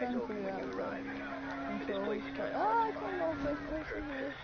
And oh, I can't roll first person.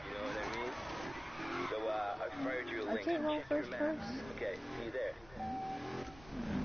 You I can't roll first person. Okay, are you there?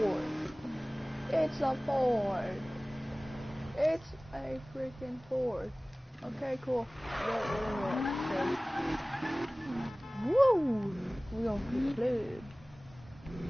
Ford. It's a Ford. It's a freaking Ford. Okay, cool. Woo! We going to the club.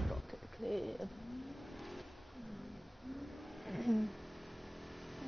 Go to the club.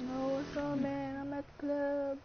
No, what's up, man? I'm at the club.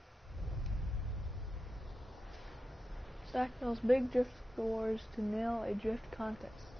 Stack those big drift scores to nail a drift contest.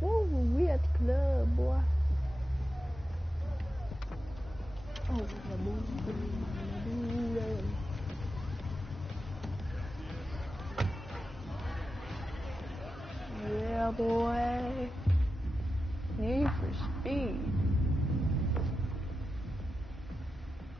Woo, we at the club, boy. Oh, la. Yeah, boy. Need for speed.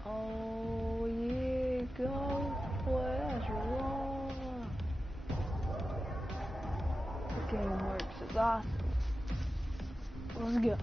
Oh, yeah, go. Boy, that's wrong. The game works. It's awesome. Let's go.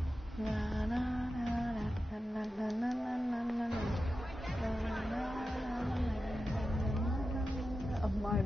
my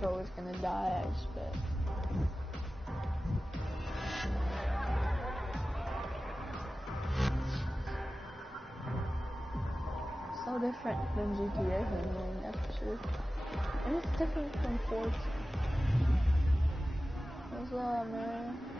na, is gonna die, I spit. So different than GTA handling, that's. And it's different from Forza. What's up, man?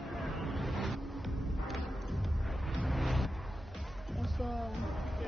What's?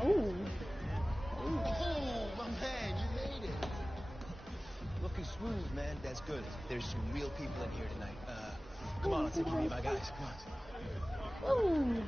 Oh. Oh, my man, you made it. Looking smooth, man. That's good. There's some real people in here tonight. Uh, come on, let's take a meet my guys. Come on. Ooh.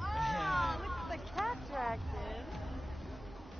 Ah, look at the cat attracted.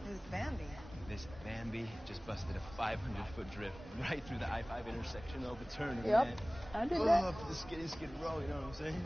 Who's Bambi? This Bambi just busted a 500-foot drift right through the I-5 intersection overturn. Yep, man. I did Oh, that. up the skiddy skid row, you know what I'm saying?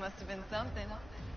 Must have been something.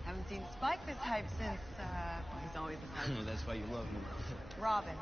I haven't seen Spike this hype since, uh, well, he's always this hype. That's why you love him. Robyn.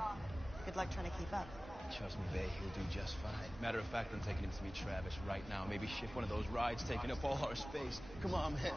Good luck trying to keep up. Trust me, Bay, he'll do just fine. Matter of fact, I'm taking him to meet Travis right now. Maybe shift one of those rides taking up all our space. Come on, man.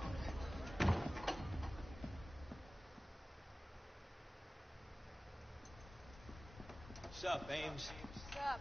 What's up, Ames? What's up?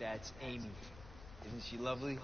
That's Amy. Isn't she lovely?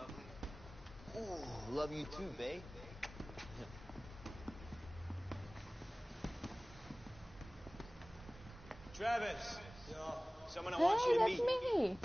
Ooh, love you too, babe. Travis, yo, someone I want Hey, you to that's meet. me.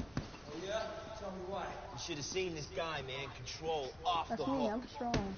Oh yeah? Tell me why. You should have seen this guy, man. Control off That's the me, hook. I'm strong.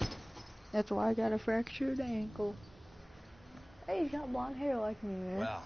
That's why I got a fractured ankle. Hey, he's got blonde hair like me, man. Well,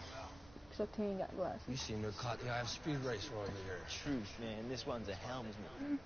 Except he ain't got glasses. you seem to have caught the eye of speed racer over here. Truth, man. This one's a helmsman.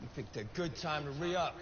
You picked a good time to re-up.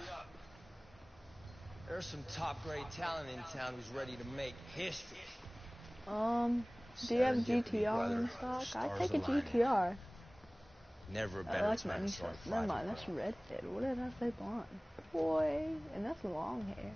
There's some top-grade talent in town who's ready to make history. Um, do you have GTR in stock? I take a. GTR. Never a I better like time my new. Never mind, that's redhead. What did I say blonde? Boy, and that's long hair.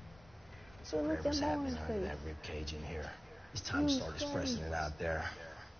So look at Whatever's that happening under face. that rib cage in here. It's time to start expressing it out there.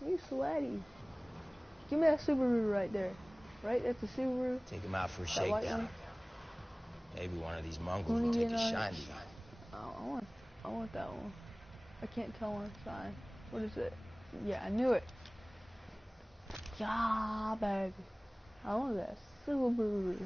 You sweaty. Give me that Subaru right there. Right? That's a Subaru. Take him out for a shakedown. Maybe one of these mongrels will take a on it? shine to you. Oh, I want, I want that one. I can't tell on the side. What is it? Yeah, I knew it. Yeah, baby. I want that Subaru.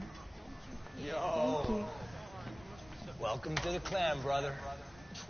Thank Yo, you. welcome to the clan, brother.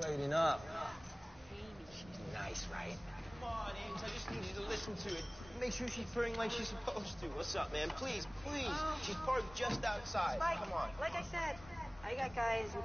Trading up. She's nice, right? Come on, Ames. I just need you to listen to it. Make sure she's purring like she's supposed to. What's up, man? Please, please. Oh. She's parked just outside. Mike, Come on. like I said, I got guys with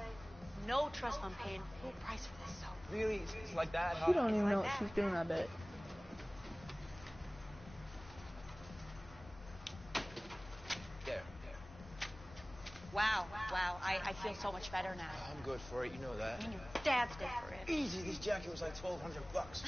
no trust on paying full price for this, so Really? It's, it's like that, huh? She don't even know what she's doing, I bet. There. Wow, wow, I, I feel so much better now. I'm good for it. You know that. And your dad's good for it. Easy. This jacket was like 1,200 bucks.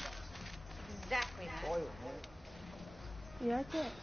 Exactly that. Oil, man. Yeah, I can't.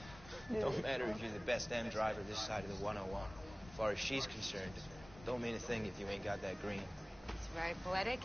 It don't matter if you're the best M driver this side of the 101. As far as she's concerned, don't mean a thing if you ain't got that green. It's very poetic,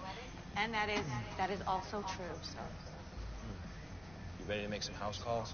and that is that is also true. So hmm. You ready to make some house calls?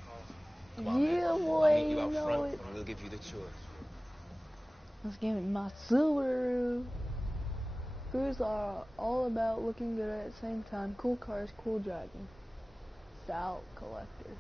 Come on, man. Yeah, I'll meet you you out know front, it. and we'll give you the tour. Let's give me my Subaru. Cruise are all about looking good at the same time. Cool cars, cool driving. Style collector.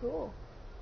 Cool.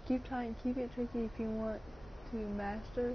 Keep trying, keep it tricky if you want to master.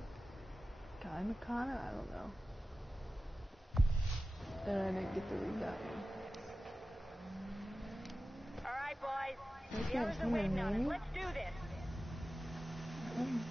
Kinda, I don't know. And I didn't get to read that one. All right, boys. The others are waiting on us. Let's do this. Mm.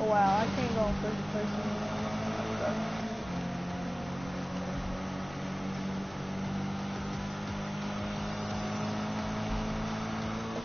Oh wow, I can't go in first person.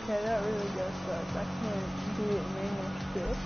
Okay, that really does suck. I can't do it manual still.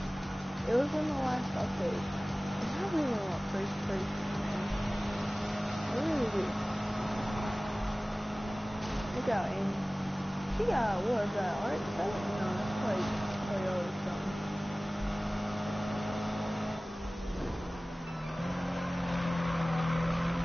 It was in the last update. I really want first person, man. I really do. Look out, Amy. She got, what is that, RX-7? No, that's like Toyota or something.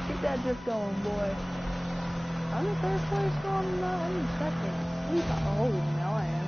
Keep that drift going, boy. I'm in third place, no, I'm not. I'm in second. Oh, now I am.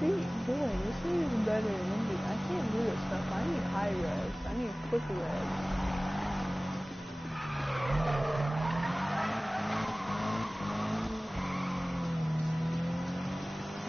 See, boy, this thing is better than. I can't do this stuff. I need high res. I need quick res.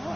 Oh.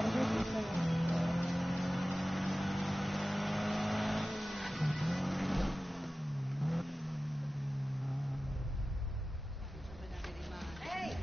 Hey.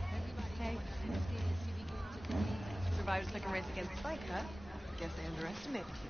Survived a race against Spike, huh? Guess they underestimated you.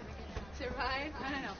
Survive. I don't know.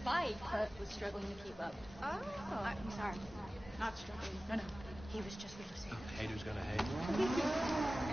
Spike was struggling to keep up. Oh. I'm sorry, not struggling. No, no. He was just losing. Haters gonna hate.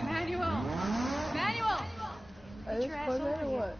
Emmanuel. Emmanuel. Are this your ass Corvette over or here. what?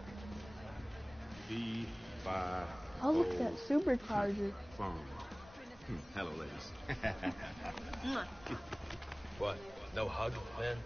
B five. Oh, look at that supercharger. Phone. Hmm, Hello, ladies. What? No hug, man?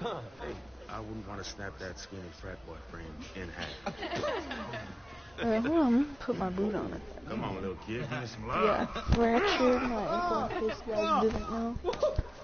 Huh. Hey, I wouldn't want to snap that skinny frat boy frame in half. Alright, hold on. I'm gonna put my boot on it. Come on, little kid, give me some Yeah, love. I fractured my ankle in case you guys didn't know.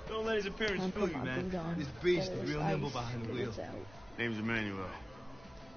Don't let his appearance I fool you, man. This beast That is is real nimble behind the It wheel. is out. Name's Emmanuel.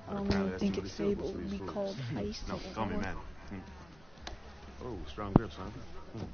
I don't Apparently really think it's syllables able to be called ice No, call me anymore. man. Hmm. Oh, strong grip, son. Hmm.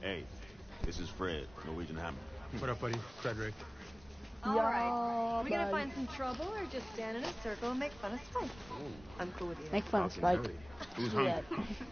Hey, this is Fred, Norwegian Hammer. What up, buddy? Frederick. All Yeah, right. Are we gonna find some trouble or just stand in a circle and make fun of Spike? I'm cool with you. Make fun of Spike. Who's hungry? that.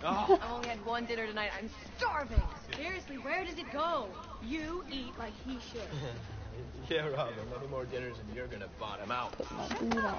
Oh, I only had one dinner tonight. I'm starving. Seriously, where does it go? You eat like he should. yeah, Robyn. Many more dinners and you're gonna bottom out. Put my boot on.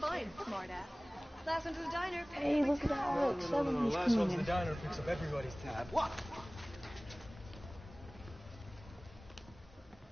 Fine, smartass. Last one to the diner. Hey, look at that RX-7 No, no, no, last one's cleaning. the diner picks up everybody's tab. What?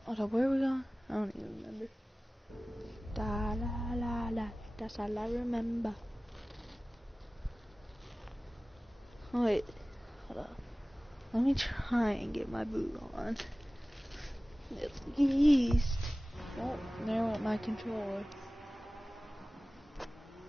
Hold up, where are we going? I don't even remember. Da la la la, that's all I remember. Oh, wait, hold up. Let me try and get my boot on. At least. Oh, there went my controller.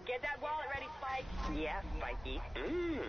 Get that wallet ready, Spike. Yeah, Spikey. Mmm.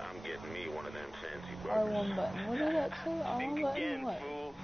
I'm getting me one of them fancy R1 button. What did that say? R1 Think button? again, What? fool.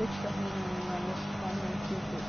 I need to fix the handling on this if I'm gonna keep it.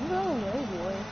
Away, boy.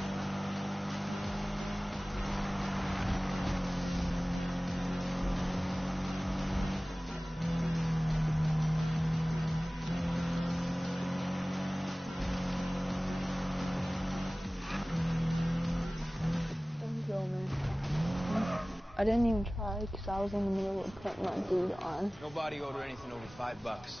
I didn't even try because I was in the middle of putting my boot on. Nobody order anything over five bucks.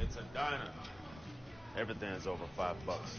It's a diner. Everything's over five bucks.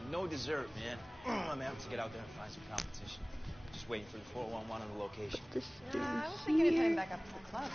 And no dessert, man. I'm gonna have to get out there and find some competition. Just waiting for the 411 on the location. This Uh, I was is thinking of here. heading back up to the club.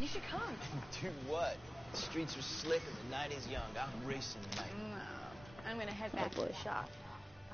You should come. Do what? The streets are slick and the night is young. I'm racing tonight. No, I'm gonna head back to the shop.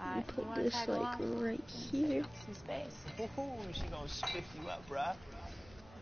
Uh, You you put this like right here. Some space. Ooh, she gonna spiff you up, bruh.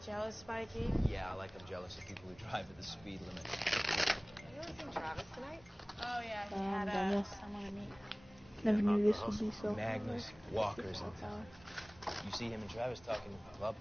Jealous, Spikey? Yeah, I like I'm jealous of people who drive at the speed limit. Have you ever seen Travis tonight? Oh yeah, he Um, had uh, someone to meet. Never knew this would be so Magnus hard. Walker's in town. You see him and Travis talking at the club?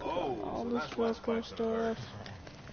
Oh, All so this that's why local Spike's in a hurry. stuff.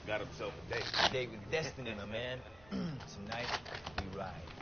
Got himself a date. Date with destiny, my man. Tonight, we ride.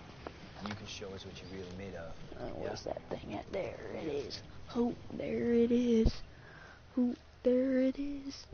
You can show us what you're really made of. Uh, where's that thing at? There it is. Oh, there it is. Oh, there it is.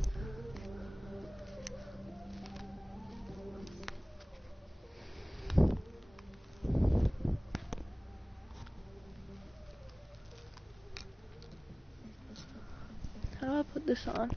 How do I put this on?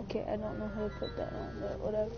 Okay, I don't know how to put that on, but whatever.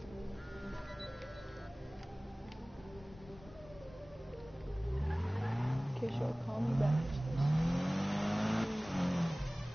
Okay, sure, call me back.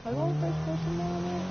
Can I go first person now? man?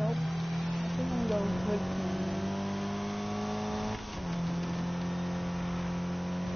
Nope. I think I'm going quick.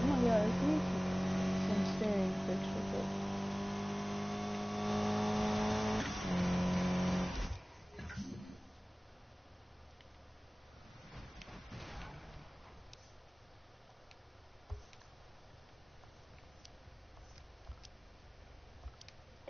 Oh my god, I need some, some steering fixed real quick.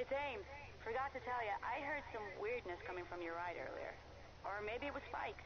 It's Ames. Forgot to tell you, I heard some weirdness coming from your ride earlier. Or maybe it was Spikes.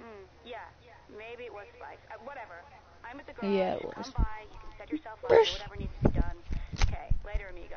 Hmm, yeah, maybe it was Spikes. Uh, whatever. I'm at the garage. Yeah, it was. Come by. You can set yourself up. Brush. Do whatever needs to be done. Okay, later, amigo.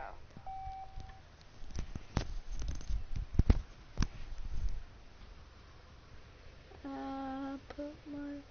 I put my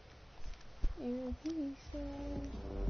in.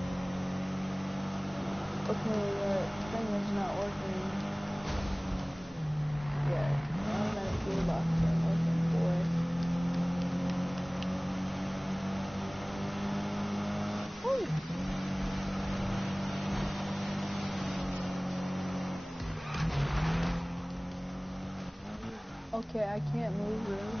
Okay, I can't move really.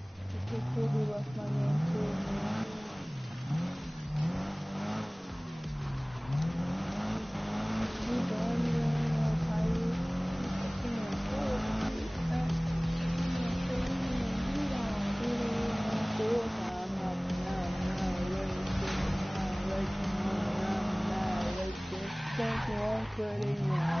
This, thank you, I'm quitting now,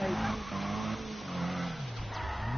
I,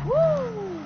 Woo!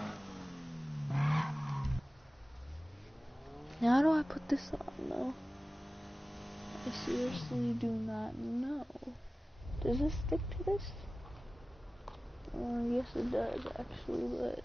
Now, how do I put this on, though? I seriously do not know. Does this stick to this? Well, yes it does, actually, but...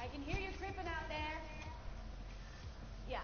I can hear you creeping out there. Yeah.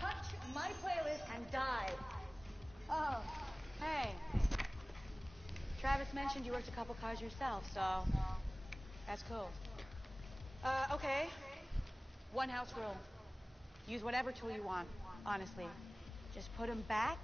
Touch my playlist and die. Oh, hey. Travis mentioned you worked a couple cars yourself, so that's cool. Uh, okay. One house rule. Use whatever tool you want, honestly. Just put them back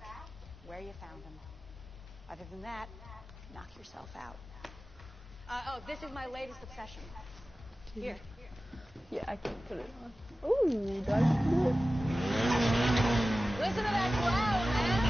where you found them. Other than that, knock yourself out. Uh, oh, this is my latest obsession. Here. Yeah, I can put it on. Ooh, that's good. Listen to that cloud, man.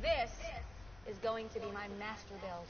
This is going to be my master build.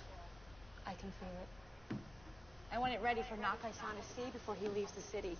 I can feel it. I want it ready for Nakai-san to see before he leaves the city.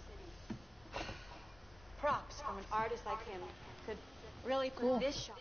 Props from an artist like him could really put Cool. this shot.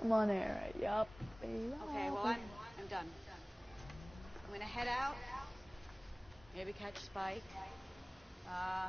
I'm on air? Yup. Okay, well, I'm, I'm done. I'm gonna head out. Maybe catch Spike. Uh,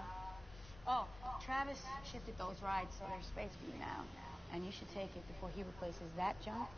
oh, Travis shifted those rides so there's space for you now. And you should take it before he replaces that junk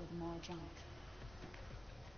with more junk.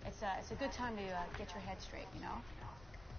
It's a, it's a good time to uh, get your head straight, you know?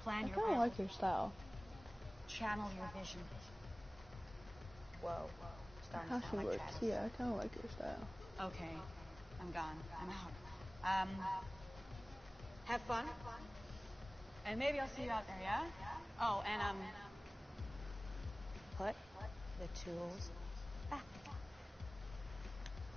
Plan I your kind of like your style. Channel your vision. Whoa. Starting How to she sound like. Travis. Yeah, I kind of like your style. Okay, I'm gone. I'm out. Um, have fun. And maybe I'll see you out there, yeah? Oh, and um, put the tools back.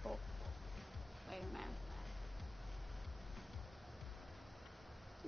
Cool.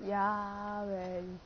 Yeah, baby. Is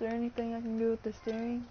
there anything I can do with the steering?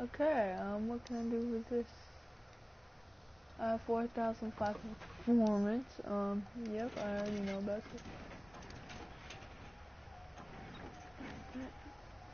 Okay, um, what can I do with this? Uh, 4,005 performance. Um, yep, I already know about this.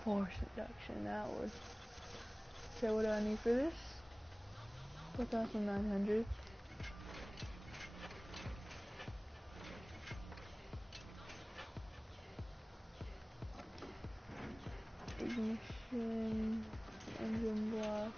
Force reduction, that was. What do I need for this? 4,900. Ignition, engine block,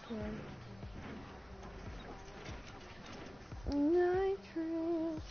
and nitrous.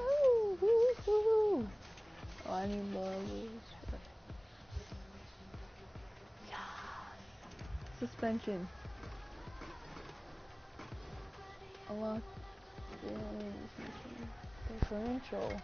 Ooh, ooh, ooh. Oh, I need bubbles. Suspension. Unlock differential.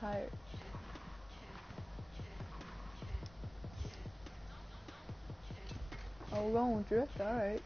Tire. Oh, with drift, alright.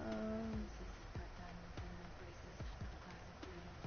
Um,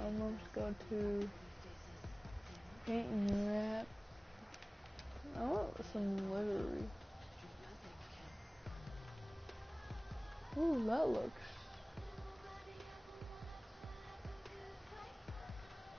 almost go to paint and wrap. I want some livery. Ooh, that looks.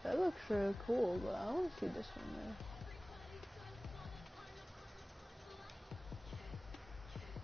That looks really cool, but I want to see this one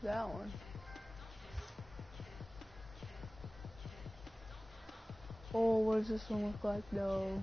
there. That one. Oh, what does this one look like though?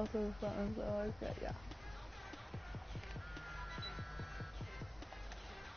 Both of the ones are like that, yeah.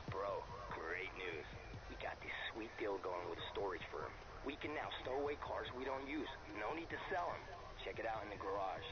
Bro, great news. We got this sweet deal going with a storage firm. We can now stow away cars we don't use. No need to sell them. Check it out in the garage.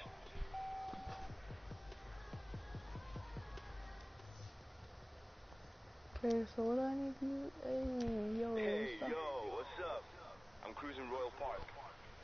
Okay, so what do I need to do? Hey, yo, Hey, yo, what's up? I'm cruising Royal Park.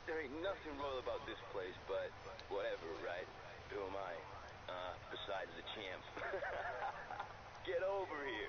There ain't nothing royal about this place, but whatever, right? Who am I? Uh, besides the champ. Get over here.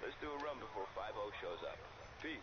Let's do a run before 5 shows up. Peace.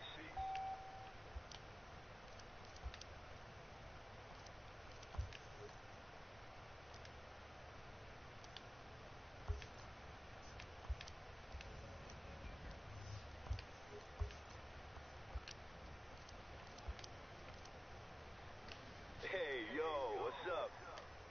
Hey, yo, what's up?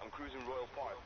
I'm cruising Royal Park.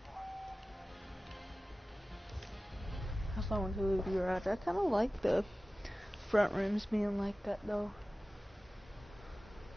I saw one to the garage. I kind of like the front rooms being like that though.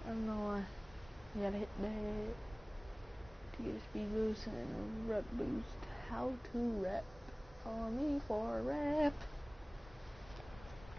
I don't know why. You gotta hit the head to get a speed boost and a rep boost. How to rep? Follow me for a rep.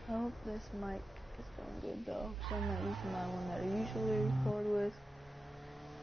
I hope this mic is going good though, because I'm not using my one that I usually record with,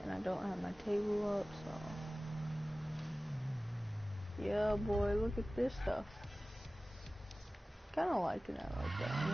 and I don't have my table up, so. Yeah, boy, look at this stuff. Kinda liking it like that.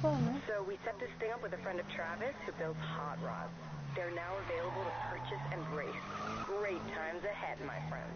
It's on there. Eh? So we set this thing up with a friend of Travis who builds hot rods. They're now available to purchase and race. Great times ahead, my friend.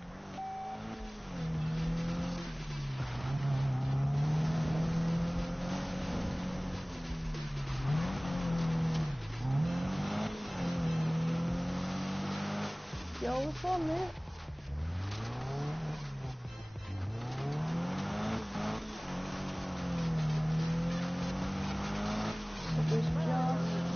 Yo, what's up, man?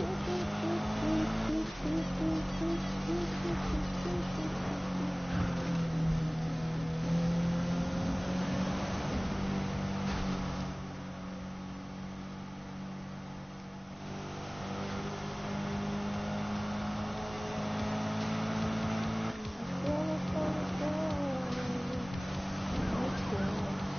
Thank you.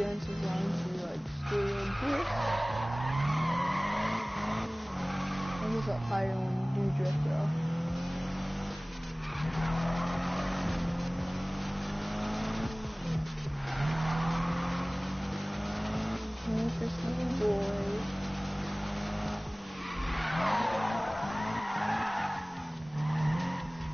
Yep,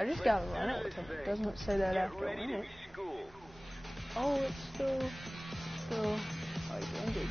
I just gotta run it doesn't say that after win it. Oh, it's still, still, oh, like, ended.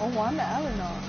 Oh, I'm Avanos. Wow.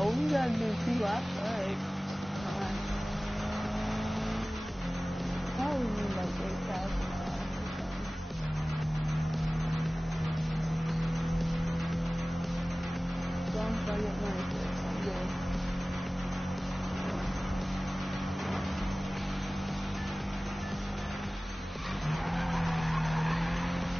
Oh, we gotta do two laps,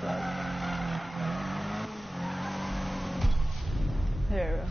sucks. There.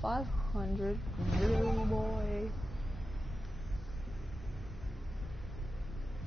Five hundred, really boy.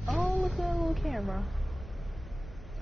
Oh, look at that little camera.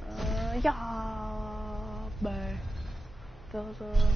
Uh, yeah, but there's a.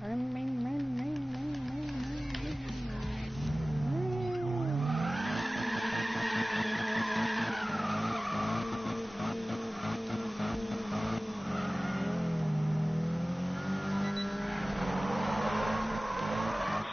Ring, ring, ring, ring, ring, ring, ring,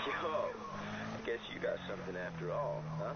Yo, I guess you got something after all, huh?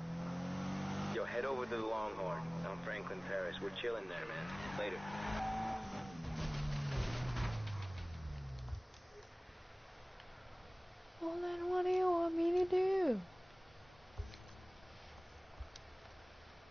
Yo, head over to the Longhorn on Franklin Paris. We're there, man. Later. Well then, what do you want me to do?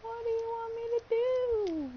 What do you want me to do?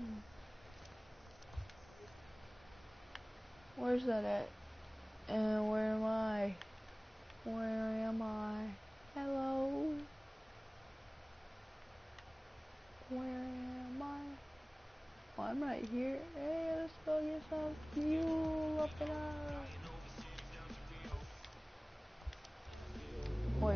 Where's that at?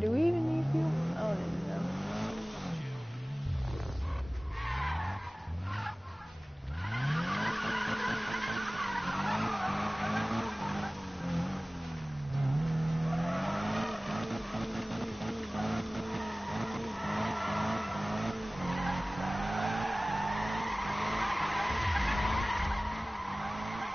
Do we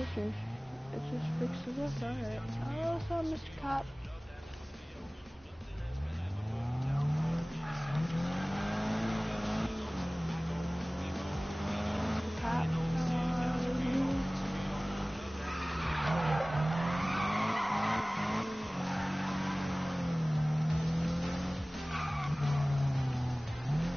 it just, it just fixes up. Alright. Oh, I saw Mr. Cop.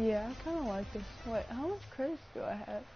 Yeah, I kind of like this. Wait, how much credits do I have?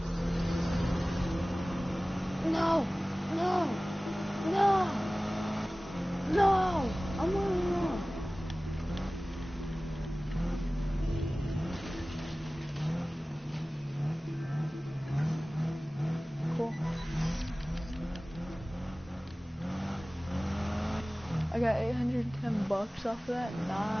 box off that? Nice.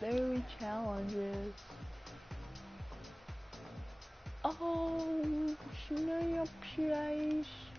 very challenges. Oh, scenery up place.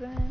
Bye bye.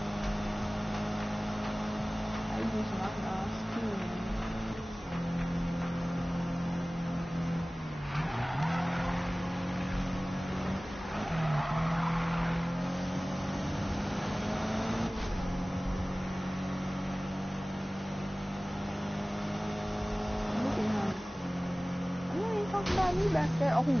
Me back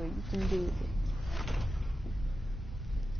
it, you can do it.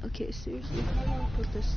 Okay, seriously, I want to put this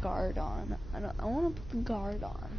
guard on. I don't. I want to put the guard on.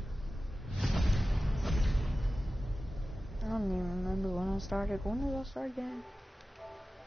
I don't even remember when I started. When did I start again?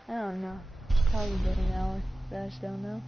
I don't know. Probably been an hour. I don't know.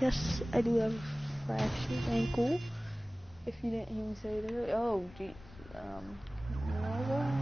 Yes, I do have a fractured ankle. If you didn't hear me say that. Oh, jeez. Um, is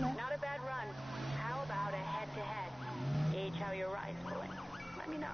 Mad. Not a bad run. How about a head-to-head? Gauge how your ride's going. Let me know.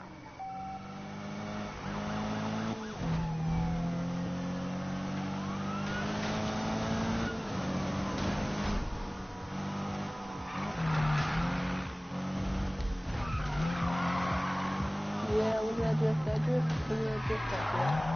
Yeah, at that drift, that drift. At that drift, that drift.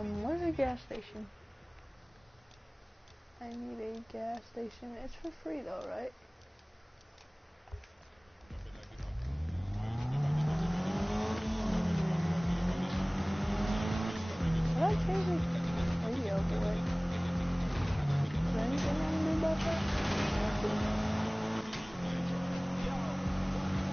Um, where's the gas station? I need a gas station. It's for free though, right?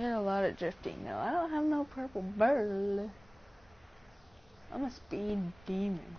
Got a lot of drifting now. I don't have no purple bird. I'm a speed demon.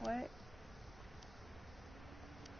What?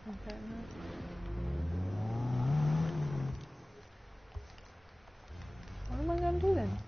Okay. What am I gonna do then?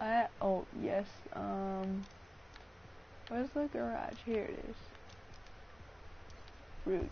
I oh yes, um where's the garage? Here it is. Root.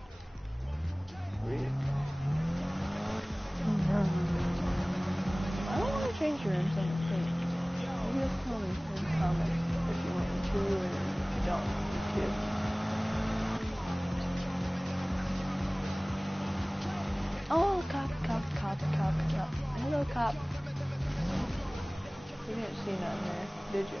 Did you?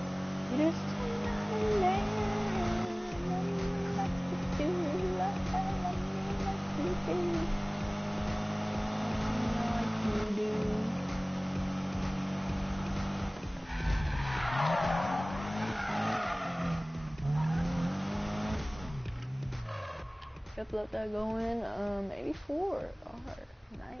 Yep, let that go in. Um, 84. Alright, nice.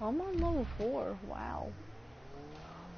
I'm on level 4. Wow.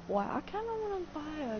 Wow, I kind of want to buy a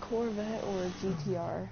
Corvette or a GTR.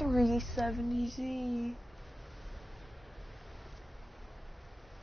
370Z.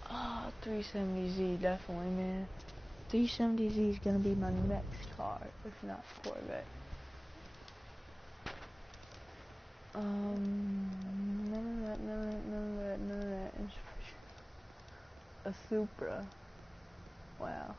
Ah, 370Z, definitely, man. 370Z is gonna be my next car, if not Corvette. Um, none of that, none of that, none of that, none of that. A Supra. Wow.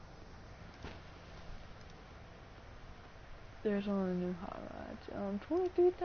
There's of the new hot rods. Um, 23,000?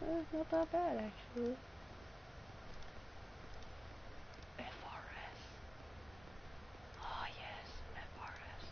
Eh, not that bad, actually. FRS. Oh, yes, FRS.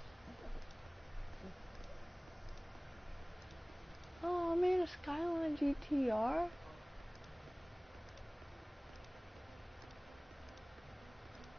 Oh, I made a Skyline GTR.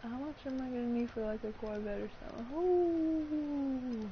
How much am I gonna need for like a Corvette or something? Oh,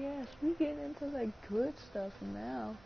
yes, we getting into the good stuff now.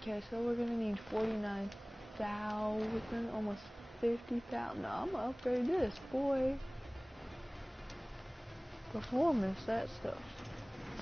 Okay, so we're gonna need forty-nine thousand, almost fifty thousand. No, I'm gonna upgrade this, boy. Performance, that stuff.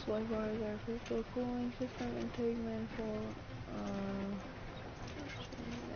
Slave bars, air filter, cooling system, intake manifold. Uh,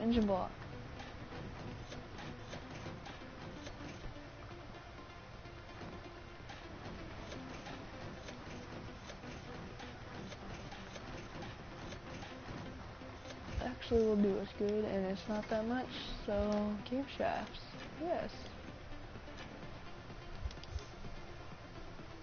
engine block. Actually will do us good and it's not that much, so camshafts. Yes.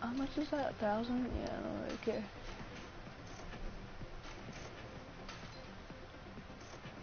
How much is that? A thousand? Yeah, I don't really care.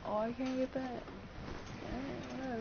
Oh, I can't get that. Yeah.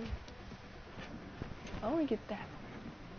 I want to get that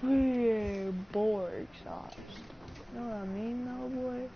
big board. You know what I mean, though, boy?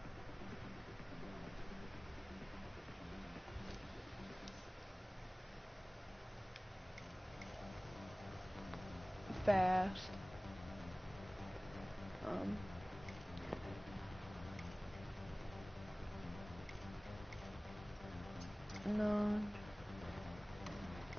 Fast. Um. No.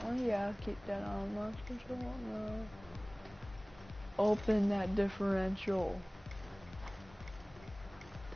Oh yeah, keep that on launch control. No. Open that differential.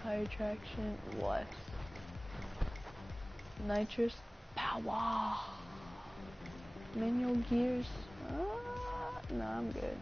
Tire traction, what? Nitrous power. Manual gears. Uh, no, I'm good.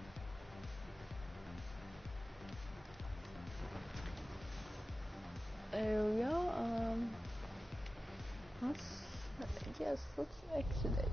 There we go. Um, let's yes, let's exit it.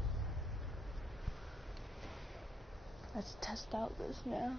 Let's test out this now.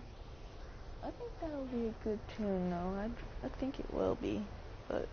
I think that'll be a good tune, though. I I think it will be, but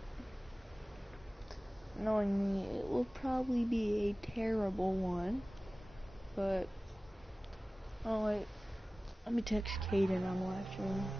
knowing me, it will probably be a terrible one. But oh wait, let me text Caden on live stream.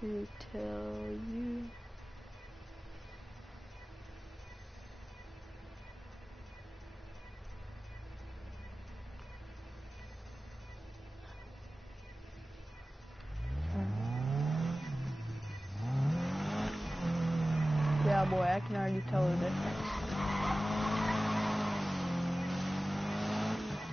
to tell you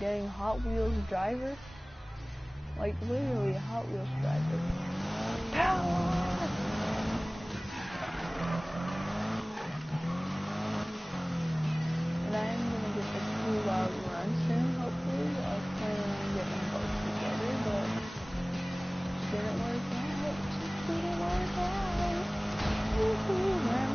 getting Hot Wheels driver. Like literally Hot Wheels driver.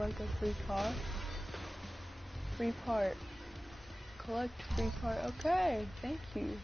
like a free car? Free part. Collect free part. Okay, thank you.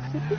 Super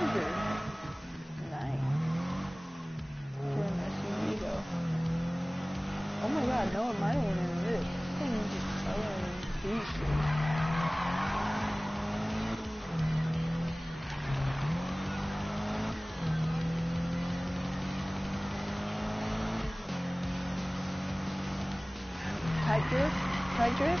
Tigress? Tigress?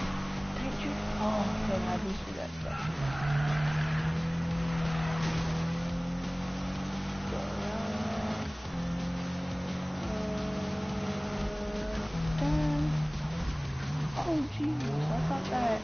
Tigress? Oh, then I do see that stuff. Oh, Jesus, I thought that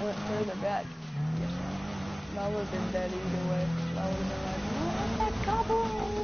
went further back. Yes, I would have been dead either way. I would have been like, what? That goblin!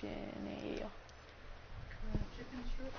Chicken strip?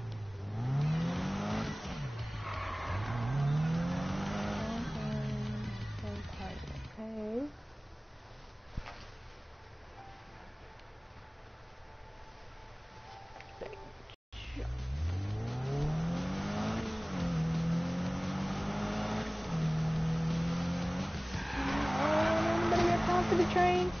train?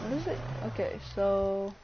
What is it? Okay, so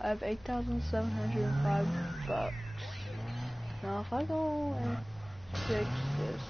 I have 8,705 bucks. Now if I go and fix this,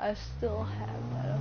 I still have that,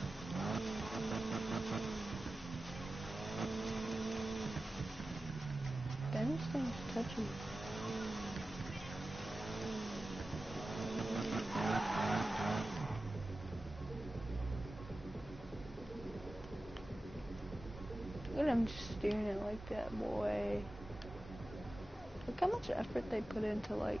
put into like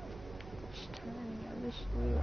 just turning of this wheel.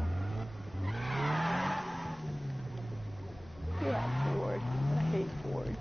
Yeah, Ford. I hate Fords.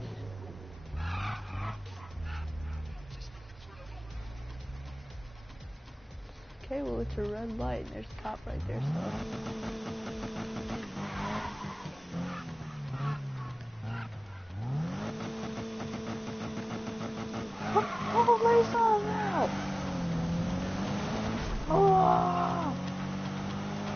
Okay, well it's a red light and there's a cop right there, so.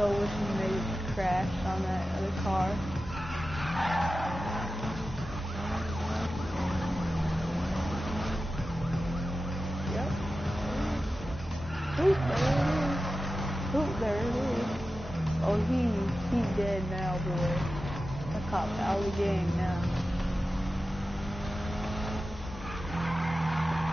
I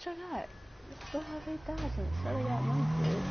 much I got? I still have 8,000. Said I got money for it.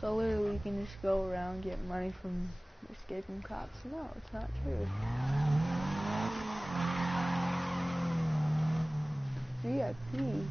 So literally you can just go around get money from escaping cops. No, it's not true. VIP.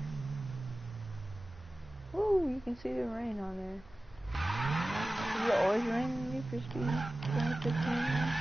Ooh, you can see the rain on there. It always raining Need for Speed 2015?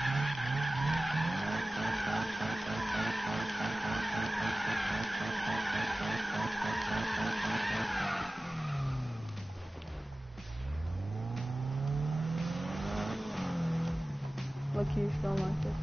Look, you film like this.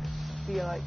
Be like,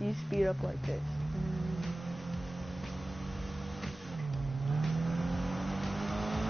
you speed up like this.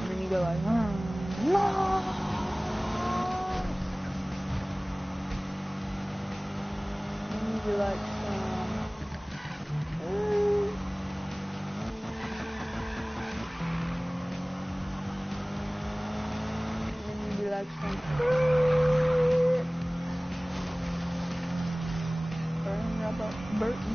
And then you go like,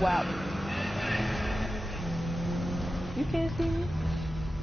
wow. You can't see me.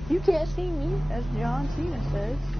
You can't see me, as John Cena says.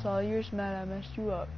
That's all. You're just mad I messed you up.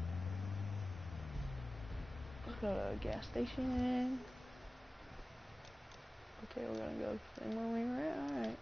Let's go to a gas station. Okay, we're gonna go same where we were at. Alright.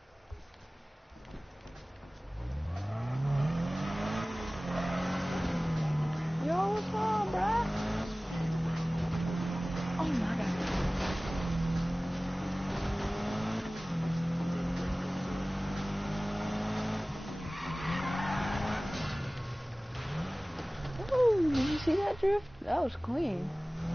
Was clean.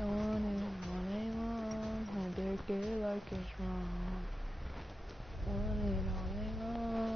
On and they get like it's wrong. On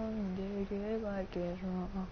and they get like it's wrong.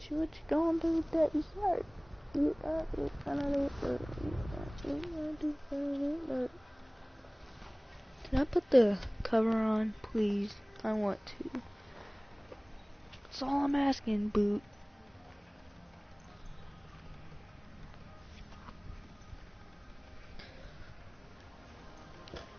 See what you gonna do with that dessert? You got do it. You it. Can I put the cover on, please? I want to. That's all I'm asking, Boot.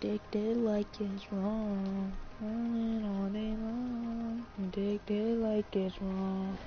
Addicted like it's wrong. Running all day long. Addicted like it's wrong.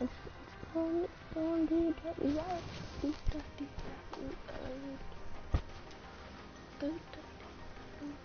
It's do that, do that. Do that, do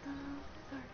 that.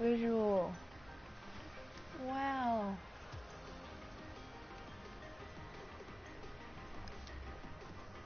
Visual. Wow.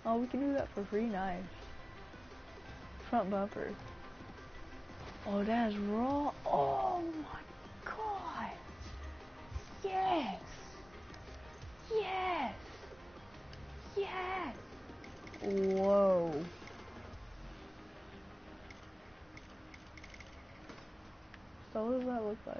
Oh, we can do that for free. Nice. Front bumper. Oh, that's raw. Oh my god. Yes. Yes. Yes. Whoa. So what does that look like?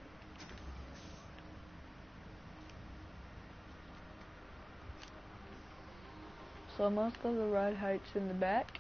So most of the ride height's in the back,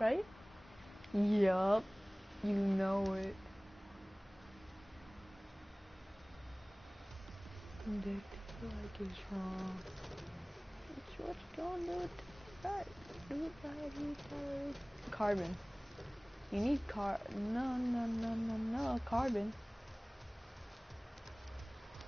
right? Yup. You know it. Addicted like it's wrong. It's what you gonna do it right. Do it right, do. Carbon. You need car. No, no, no, no, no. Carbon.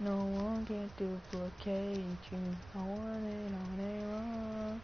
No one can duplicate you. I want it on a wrong.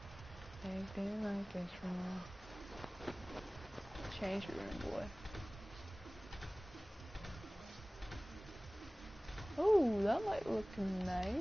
Acting like it's wrong. Change room, boy. Oh, that might look nice.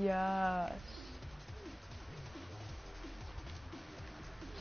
Yes.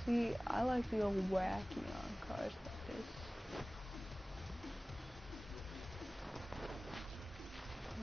See, I like the old wacky on cars like this.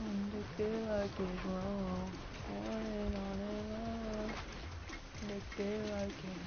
And they feel like it's wrong. On and on and on. They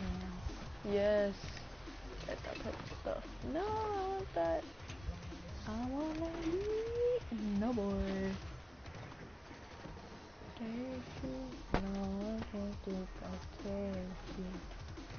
wrong. Yes. That type of stuff. No, I want that. I want to that. No boy. Take you. No, I can't do that. Take you.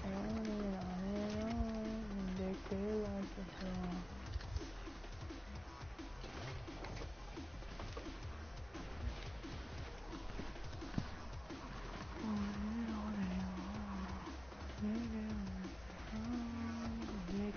On and on and on. And they feel like it's wrong.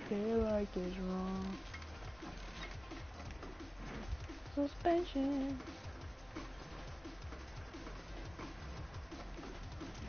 Bike is wrong. Suspension.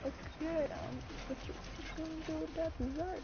Okay, um, what you gonna do with that dessert?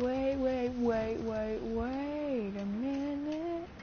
Wait, wait, wait, wait, wait a minute.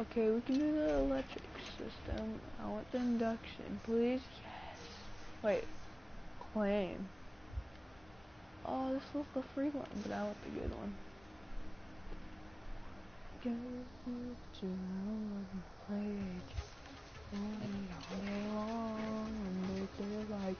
Okay, we can do the electric system. I want the induction, please. Yes. Wait. Claim. Oh, this was a free one, but I want the good one. Go like.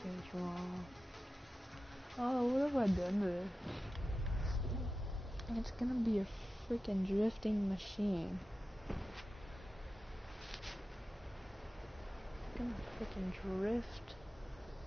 Oh, what have I done this? It's gonna be a freaking drifting machine. Gonna freaking drift.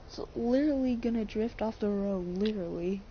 It's literally gonna drift off the road, literally.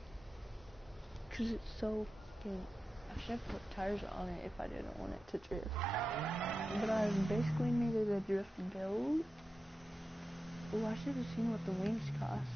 Cause it's so fucking. I should have put tires on it if I didn't want it to drift. But I basically it a drift build. Oh, I should have seen what the wings cost.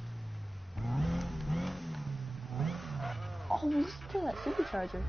Oh, listen to that supercharger.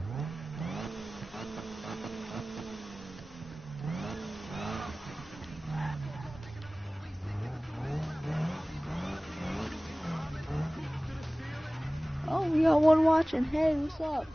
Oh, we got one watching. Hey, what's up?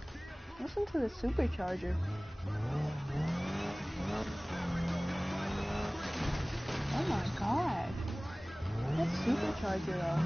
Listen to the supercharger. Oh my god. That's supercharger though.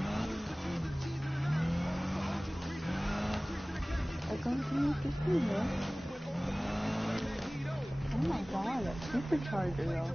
Like on the computer. Oh my god, that's supercharger though.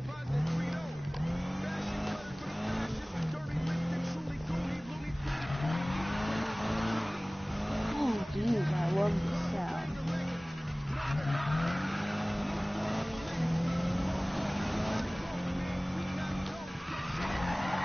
Oh jeez, I love the sound.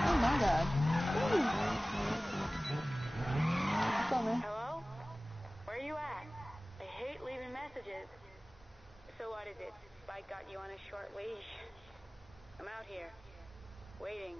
Oh my god. Woo. What's up, man? Hello? Where you at? I hate leaving messages. So what is it? Spike got you on a short leash. I'm out here. Waiting.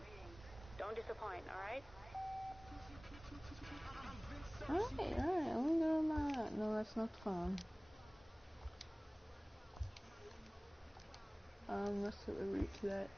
Don't disappoint, alright? Alright, alright, let me go to my... No, that's not fun. phone. Um, let's set the route to that.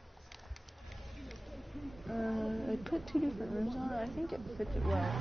Uh, I put two different rooms on it. I think it fits it well.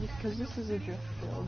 Just because this is a drift build.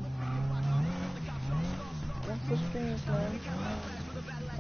Once the stream is done.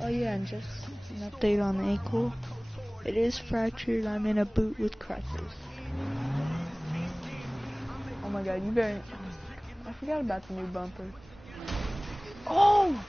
Oh yeah, and just an update on the ankle. It is fractured. I'm in a boot with crutches. Oh my god, you better... I forgot about the new bumper. Oh!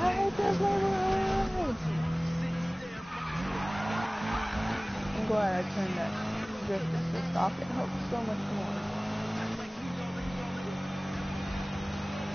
I hate this neighborhood! I'm glad I turned that drift assist off. It helps so much more.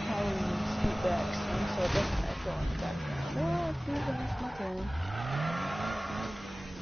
Probably need to scoot back so it doesn't echo in the background. Oh, it's moving, it's my turn.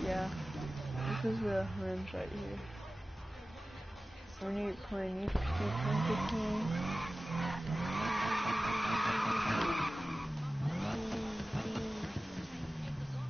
Yeah. This is the rims right here. Need playing Need for Speed 2015.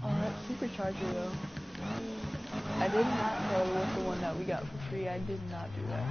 Oh, that supercharger though. I did not go with the one that we got for free. I did not do that.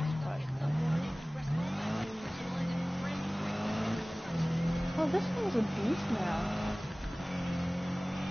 Oh, this thing's a beast now.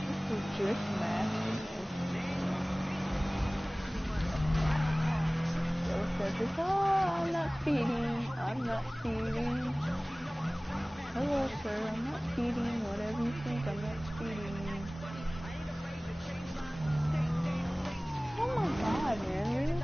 This is drift master. Oh, I'm not speeding. I'm not speeding. Hello, sir. I'm not speeding. Whatever you think, I'm not speeding. Oh my god, man. Really?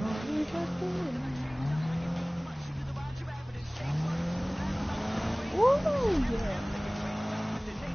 Oh, you just did. Woo! Yeah.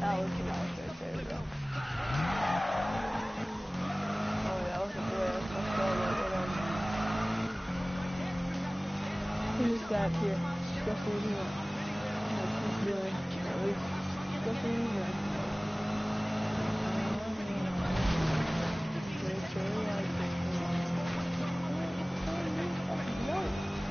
That was nice right there, bro. Oh, that was a blast. Let's go, whatever. Who's got here? Guess what. At least, guess what he's doing.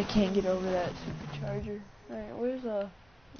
I can't get over that supercharger. Alright, where's a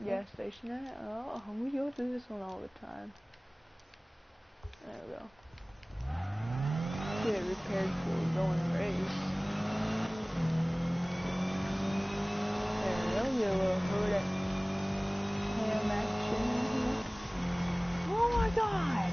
gas station at? Oh, we go through this one all the time. There we go. Get it repaired before we race. There go, get a little hood at ham action. Oh my god!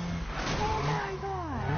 Oh my god!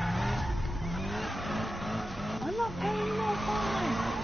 I'm not paying no fine!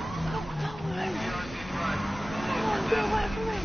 Get away from me!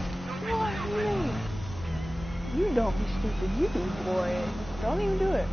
Away from me! You don't be stupid, you do, boy. Don't even do it.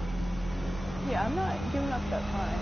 Yeah, I'm not giving up that time.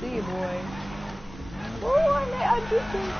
See you, boy. Oh, I, may, I did this.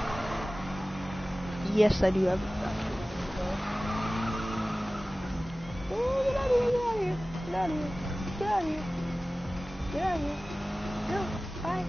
Yes, I do have a Oh, get out of here, get out of here. Get out of here. Get out of here. Get out of here. No, bye.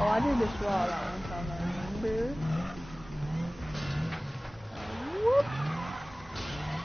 Oh, I did this raw that one time, I remember. Whoop.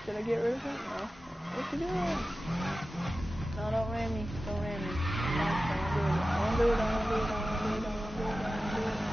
Did I get rid of it? No. What you doing? No, don't ram me. Don't ram me. I won't do it. I won't do it. I won't do it. I won't do it. I won't do it. I won't do it. I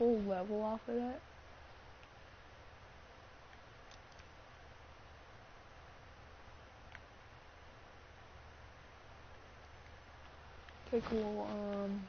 full level off of that. Okay, cool. Um,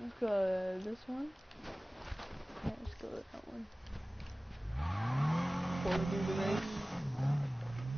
let's go to this one. Yeah, let's go to that one. Before we do the race.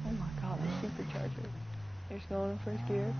Oh my god, the supercharger. It's going in first gear.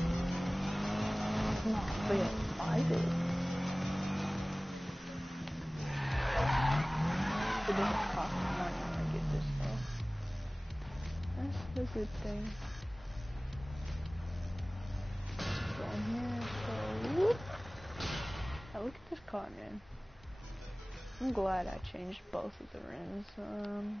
Glad I changed both of the rims. Um,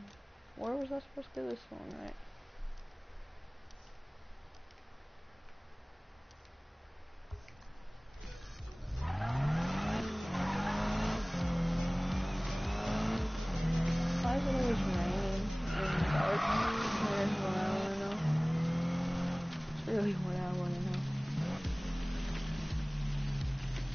where was I supposed to do this one, right?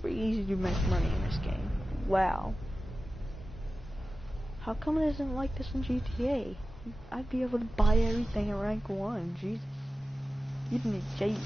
Super easy to make money in this game. Wow. How come it isn't like this in GTA? I'd be able to buy everything at rank 1. Jesus. Even Jesus.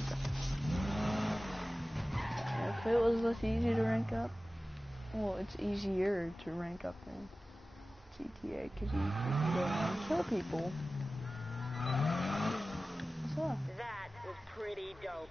If it was less easy to rank up, well, it's easier to rank up in GTA because you can go and kill people. What's up? That was pretty dope.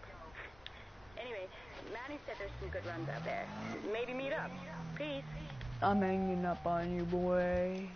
Anyway, Manny said there's some good runs out there. Maybe meet up. Peace. I'm hanging up on you, boy.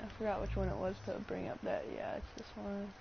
I forgot which one it was to bring up that. Yeah, it's this one.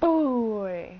Boy.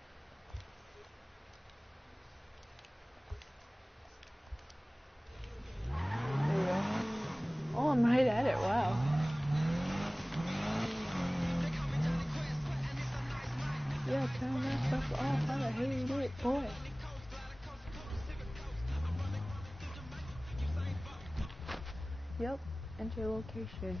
Enter location.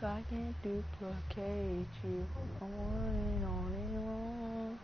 So I can't duplicate you. I want it on and on.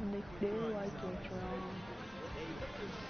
And they feel like it's wrong.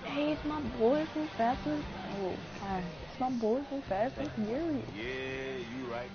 Hey, it's my boy from Fast and Oh, hi. It's my boy from Fast and Furious. Yeah, you right.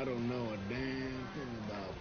I don't know a damn thing about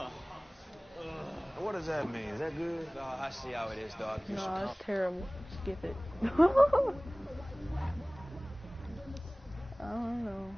pool. What does that mean? Is that good? No, I see how it is, dog. You no, it's terrible. Skip it. I don't know.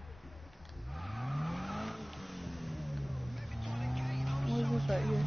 What is this right here?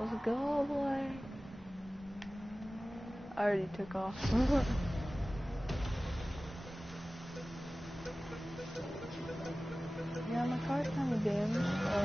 Let's go, boy. I already took off. yeah, my car's kind of damaged, so...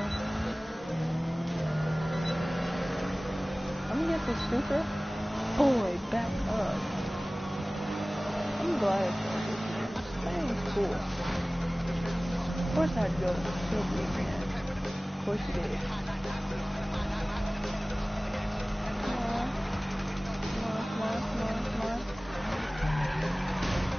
I'm gonna get the super. Boy, back up. I'm glad. This thing's cool. Of course I'd go again. Of course you did.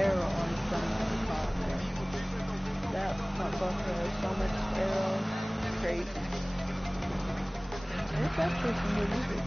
Arrow on the car there. That bumper has so much aero. Crazy. Actually some good music.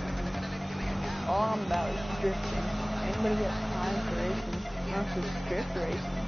All I'm about is drifting. Anybody got time for racing? Not just drift racing.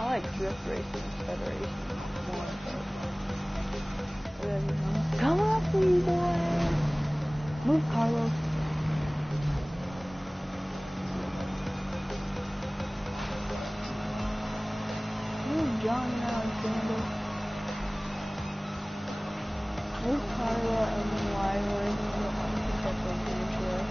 I like drift racing instead of racing more, but whatever. Up boy.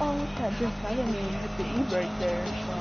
Oh, at that drift. I didn't even hit the e-brake there, so.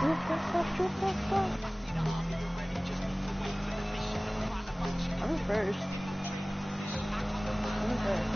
Drift, drift, drift, drift, drift. I'm first. I'm first.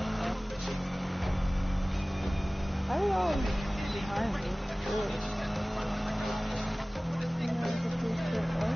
I don't know behind me.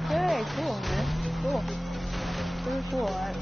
Okay, cool, man. Cool. Pretty cool. I,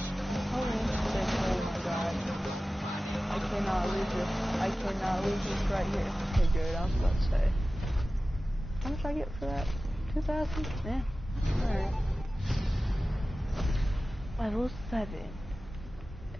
totally I cannot lose this. I cannot lose this right here. Okay, good. I was about to say. How much I get for that? 2,000? Yeah. Alright. Level 7.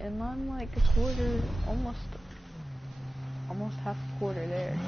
And I'm like a quarter, almost, almost half a quarter there.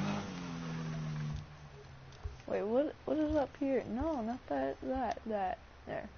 Wait, what? What is up here? No, not that. That. That. There.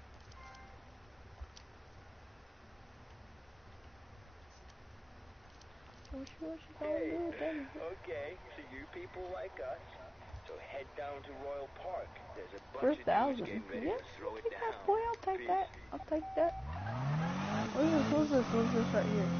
What you, what you gonna Hey, do them? okay, so you people like us. So head down to Royal Park. There's a bunch a of dudes thousand. getting ready Yes, to throw it take that, down. boy. I'll take Peace. that. I'll take that. What is this? What is this? What is this right here?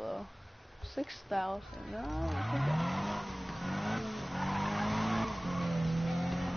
Though. 6,000. No, I think I...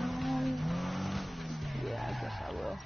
Um, yeah, I guess I will.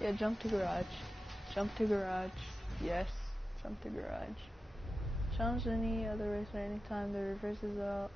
Yeah, jump to garage. Jump to garage. Yes, jump to garage. Challenge any other racer anytime the reverse is out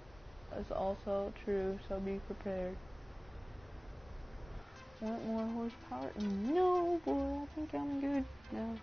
is also true, so be prepared. Want more horsepower? No, boy, I think I'm good now.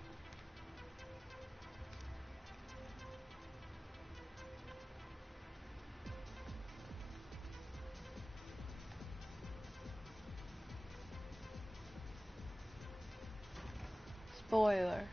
Spoiler.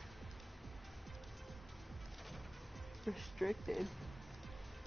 Restricted.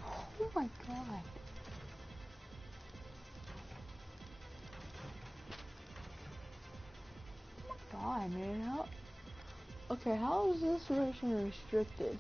Oh my god. Oh my god, man. How... Okay, how is this version restricted?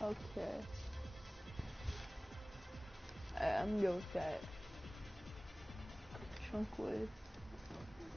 Okay. I'm that. chunk with.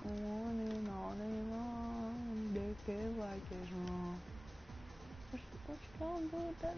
On and on and on, they feel like it's wrong. What's, what's wrong with that?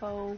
Oh.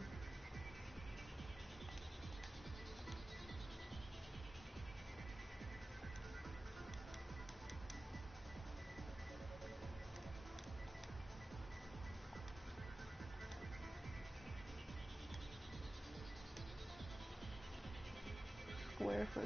Square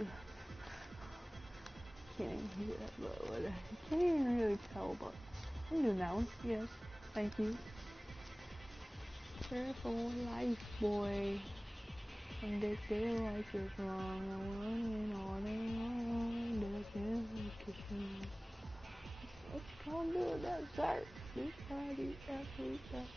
can't hear that, but what I can't even really tell, but I'm doing that one. Yes, thank you. Careful life, boy. And they feel like it's wrong. I'm running on and on. Feel like. What you gonna do with that shirt? This body, sweet, that,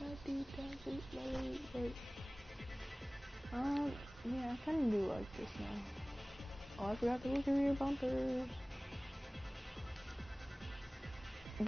that deep, that sweet. Um, yeah, I kinda do like this now. Oh, I forgot to look at your bumpers. I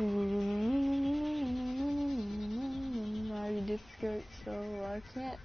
did skirt, so I can't.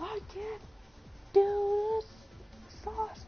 I can't do this sauce.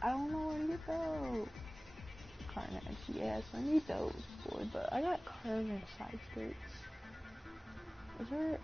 I don't know where to get those. Carnage, yes, I need those, boy, but I got carnage side skirts. Is there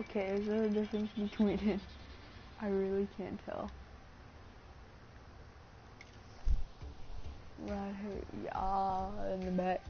Okay, is there a difference between it? I really can't tell. Right here, yeah, in the back.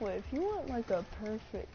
Wait, if you want like a perfect,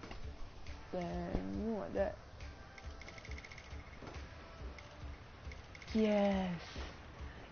then you want that. Yes.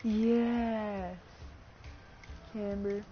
Yes. Camber.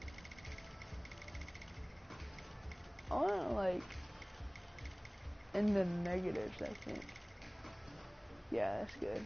I want like in the negatives, I think. Yeah, that's good.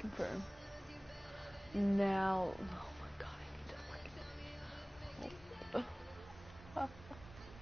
Confirm. Now, oh my god, I need to like this.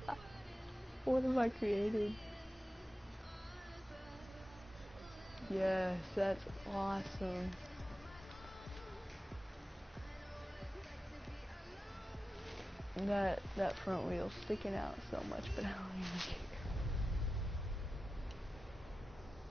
what have I created? Yes, that's awesome. That that front wheel's sticking out so much, but I don't even care.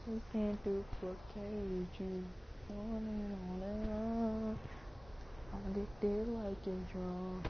We can't duplicate you on and on and on. I'm addicted like it's wrong.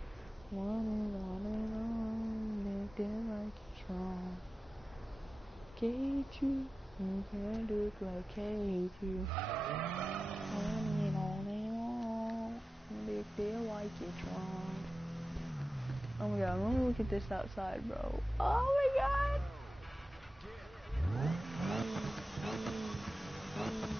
On and on and on, addicted like it's wrong. Gate you, you can't duplicate you. On and on and on, addicted like it's wrong. Oh my god, let me look at this outside, bro. Oh my god!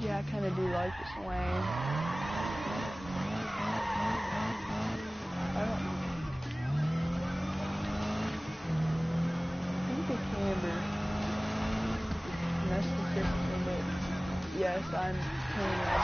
Yeah, I kinda do like this lane. I think the with this a little bit. Yes, I'm on my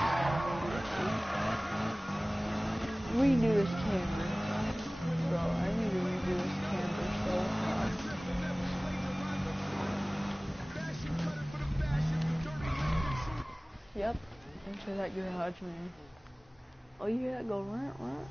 Redo this camber. Bro, I need to redo this camera so hard. Yep, into that garage, man. Oh, you hear that go runt, runt?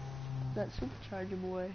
That supercharger boy.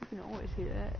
You can always hear that.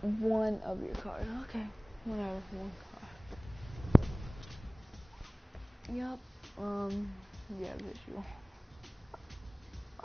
One of your cars. Okay, whatever, one car. Yep, um, yeah, visual.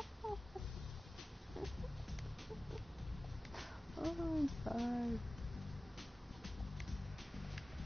oh my god.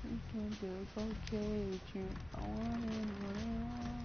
You can do it, okay, you I want it, want it all.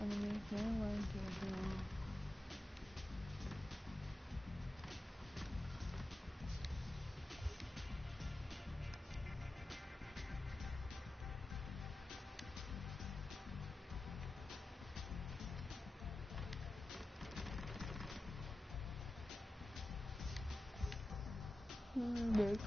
I'm gonna make it like it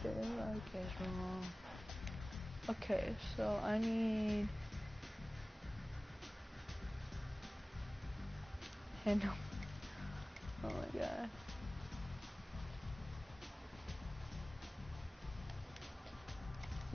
it wrong. Okay, so I need handle. Oh my god.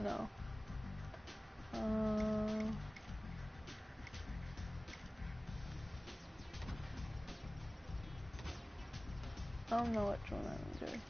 No. Um. I don't know which one I'm doing.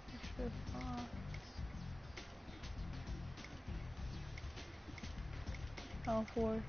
All force.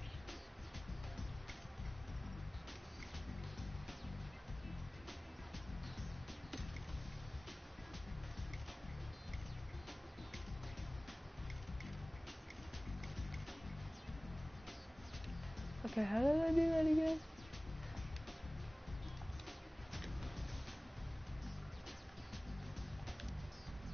Okay, how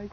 like.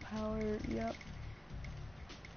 Power, yep.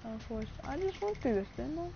Of course, I just went through this, didn't I?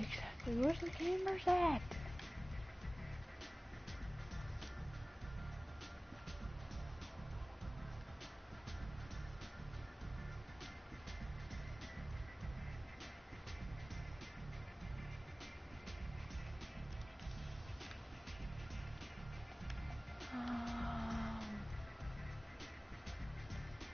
Exactly. Where's the cameras at?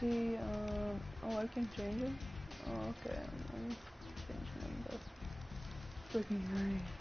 See, um, oh, I can change it? Oh, okay, change them both. Freaking nice.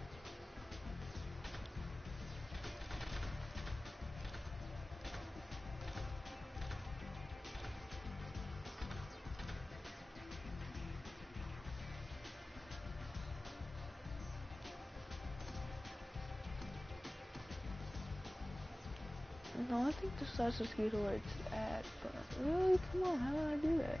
No, I think the size is good where it's at, but really, come on, how did I do that?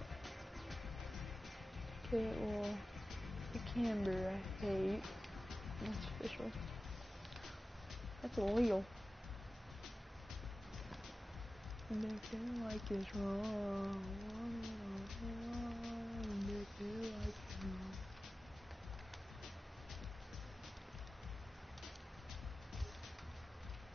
Okay, well, the camber I hate. That's official. That's illegal. Feel like it's wrong. They feel like it's wrong.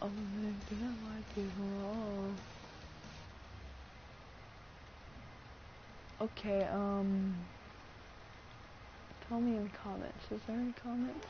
Oh, like it's wrong. Okay, um, tell me in comments. Is there any comments?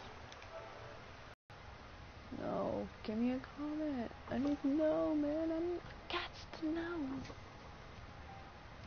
No, give me a comment. I need to know, man. I need, got to know.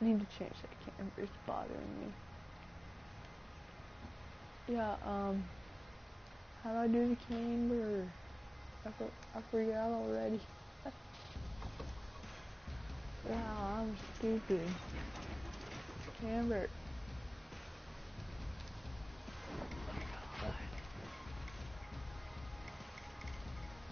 I need to change that camera. It's bothering me. Yeah, um, how do I do the camber? I, for, I forgot already. wow, I'm stupid. Camber.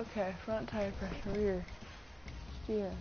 Okay, front tire pressure, rear, steer,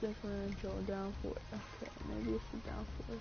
differential, downforce. Okay, maybe it's the downforce.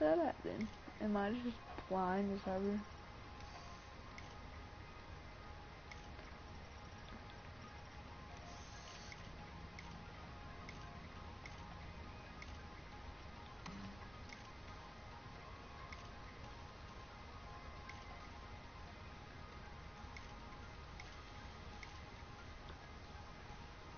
that at then? Am I just blind as ever?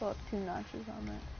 go up two notches on that.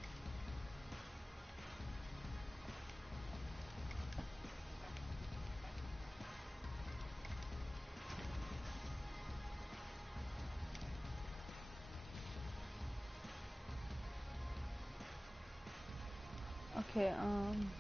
Okay, um...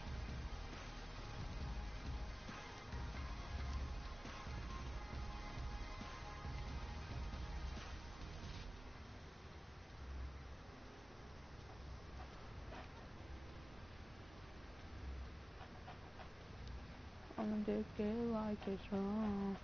I'm addicted like it's wrong.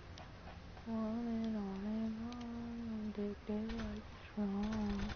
On and on and on, I'm addicted like it's wrong.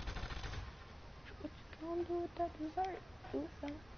What you gonna do with that dessert? Do something.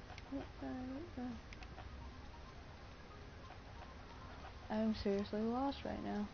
I'm seriously lost right now.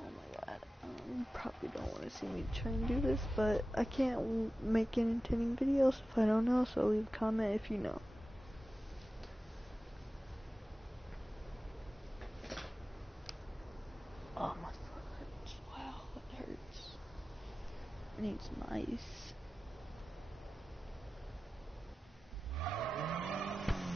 Oh my god. Um, probably don't want to see me try and do this, but I can't make entertaining videos if I don't know, so leave a comment if you know.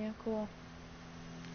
Yeah, cool.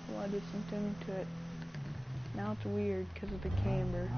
Well, I did something to it. Now it's weird because of the camber.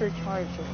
supercharger.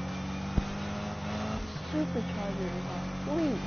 Supercharger is on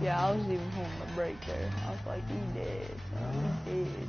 Yeah, I was even holding the brake there. I was like, he dead, son, he dead.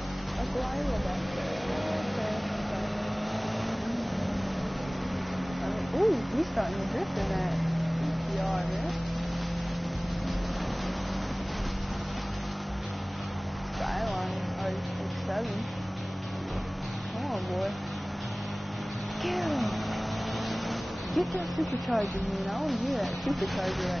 supercharging me, and I want to hear that supercharger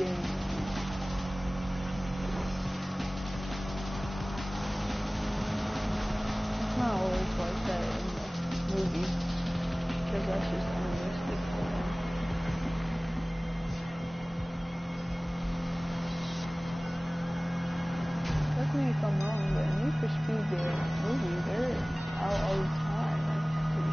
It's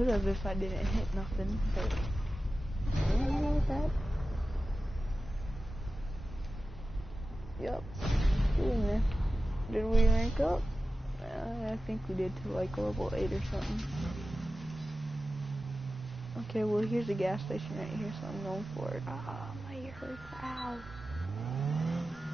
could have if I didn't hit nothing, but I don't know that. Yep. Ooh, man. Did we rank up? Uh, I think we did to like level 8 or something. Okay, well here's a gas station right here, so I'm going for it. Ah, my ear hurts. Ow.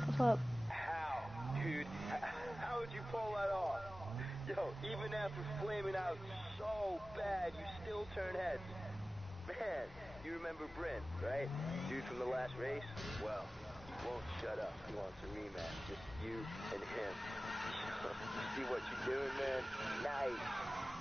What's up? How, dude? H- How would you pull that off? Yo, even after flaming out so bad, you still turn heads. Man, you remember Bryn, right? Dude from the last race? Well, he won't shut up. He wants a rematch. Just you and him. see what you're doing, man? Nice.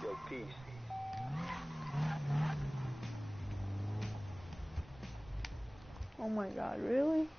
Yo, peace. Oh my god, really?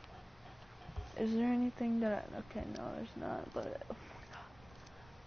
Is there anything that I, okay, no, there's not, but.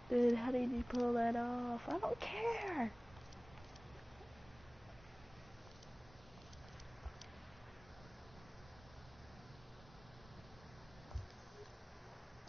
Dude, how did you pull that off? I don't care!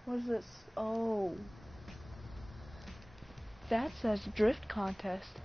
What is this? Oh. That says drift contest.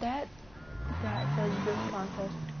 That, that says drift contest.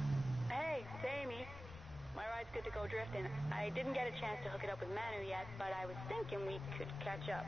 Hey, it's Amy. My ride's good to go drifting. I didn't get a chance to hook it up with Manu yet, but I was thinking we could catch up.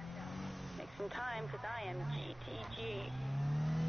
Make some time, because I am GTG.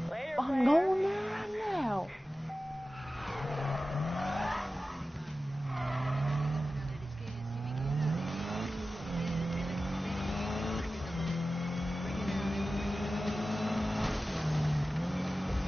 Later, I'm player. going there right now.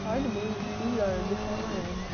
Hard to believe these are different things.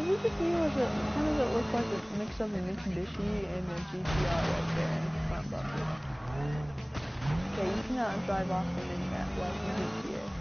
It me or is it, kind of it like a mix of a Mitsubishi and a GTR right there in the front bumper? Okay, you cannot drive off the mini-map like.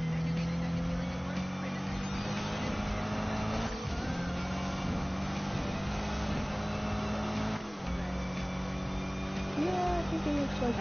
Yeah, I think it looks like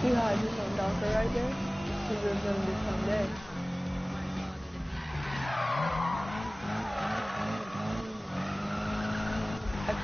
See how I just went right there? Because there's gonna be someday.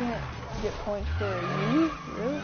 Can't get points for a U? Really?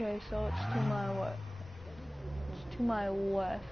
Okay, so it's to my what? It's to my left.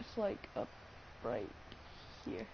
It's like up right here.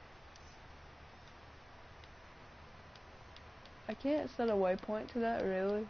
I can't set a waypoint to that, really?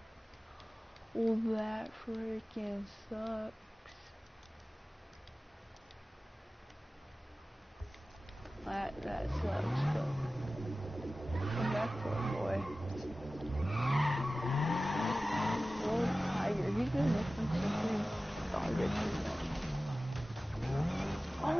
Well, that freaking sucks. That, that sucks, Oh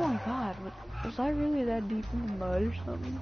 my god, was, was I really that deep in the mud or something?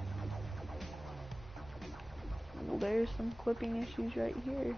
Well, there's some clipping issues right here.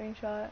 Screenshot.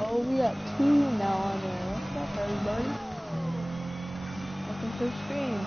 Oh, we got two now on there. What's up, everybody? Welcome to the stream.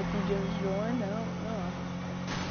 If you just joined, I don't know.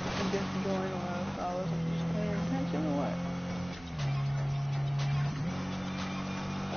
If you just joined or if I wasn't just paying attention or what.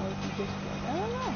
Or if you just joined, I don't know.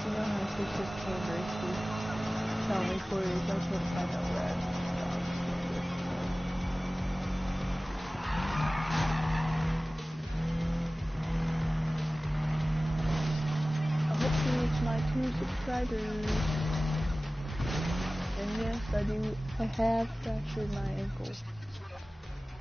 You know how to fix this camera please, I hope to reach my two subscribers. And yes, I do, I have fractured my ankle.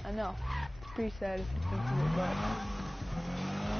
I know, it's pretty sad if you think of it, but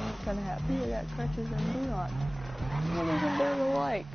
I'm kinda happy I got crutches and do not. What isn't like?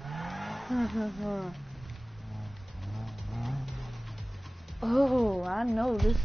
Oh, I know this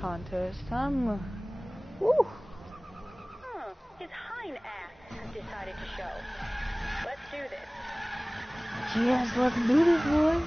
contest. I'm. Uh, woo. Huh. His hind ass has decided to show. Let's do this. Yes, let's do this, boy.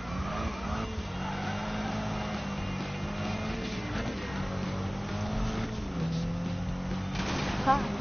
Ha.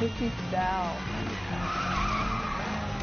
50 thou. And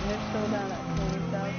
they're still down at 20,000.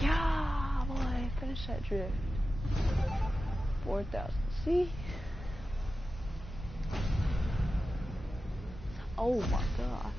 Yeah, boy, finish that drift. 4,000. See? Oh my god.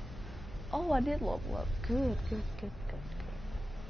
Oh, I did level up. Good, good, good, good,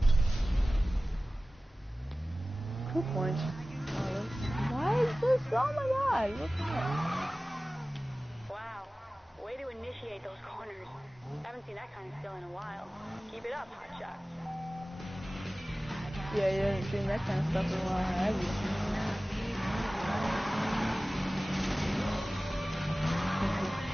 good. Two points. Oh, this? Oh my god, the heck? Wow. Way to initiate those corners. Haven't seen that kind of skill in a while. Keep it up, hotshot. Yeah, you haven't seen that kind of stuff in a while, have you?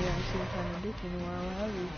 you haven't seen kind of dick in a while, have you?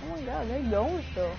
Oh my god, they're going still.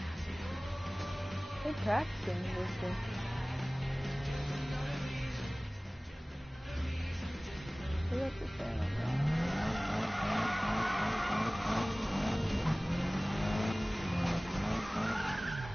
They're practicing this thing.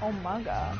Oh my god.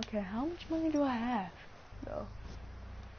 Okay, how much money do I have? Though.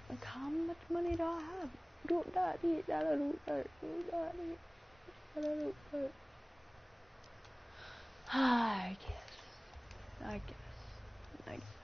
Like how much money do I have? Ruɗaɗi, ɗala ruɗar, ruɗaɗi, ɗala ruɗar. I guess, I guess, I guess.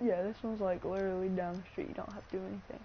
Yeah, this one's like literally down the street. You don't have to do anything.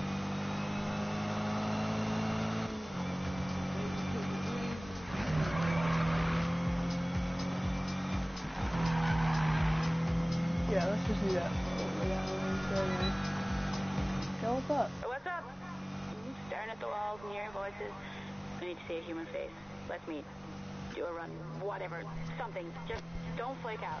Whatever. Something. Just don't flake out.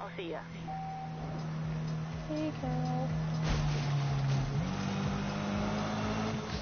I'll see ya. Hey.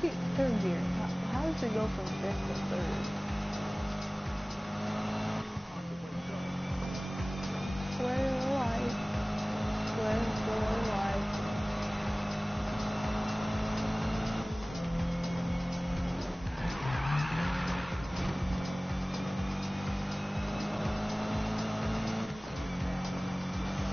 See, third. How, how does it go from fifth to third?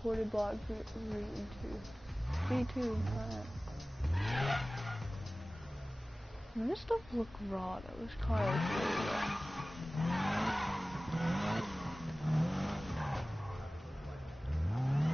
supported block route into B2 this stuff look raw though, this car looks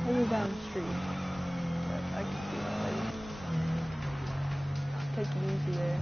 really raw. the street. I can see it. Take it easy there.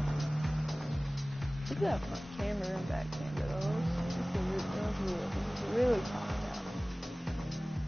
Look at that front camera and back camera though. It's, it's, really, it's really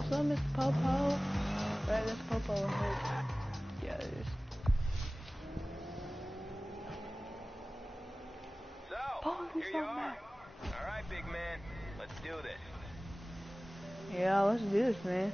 so Mr. Popo. Right, that's Popo I hope. Yeah, it is. So, Oh, here you are. All right, big man. Let's do this. Yeah, let's do this, man.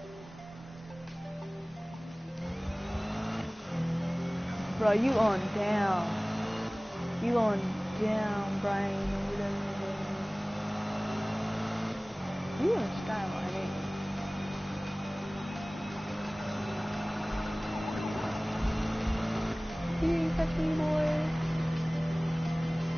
Bro, you on down. You on down, Brian, or whatever your. You in a skyline, catch me, boy.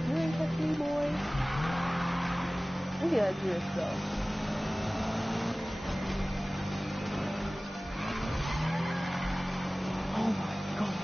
You ain't catch me, boy. Look at that drift, though. Oh my god.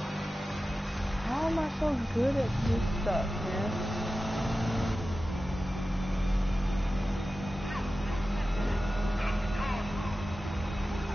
How am I so good at this stuff, man?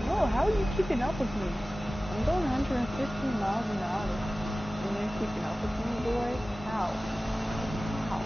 No, how are you keeping up with me? I'm going 115 miles an hour. You gonna keep your help with me, boy? How? Ow.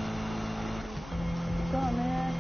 What's up, man?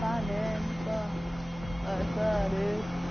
Bye, man. What's up? What's up, dude?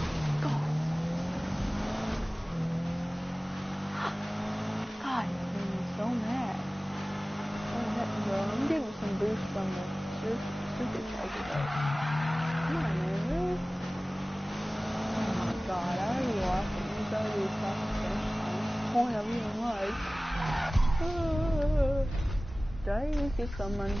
Someone?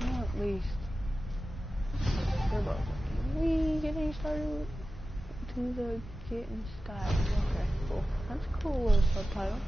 No, at least. Turbo. We getting started to the getting started. Okay, cool. That's a cool little subtitle.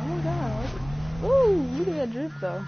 Oh my god, I like. Ooh, look at that drift though.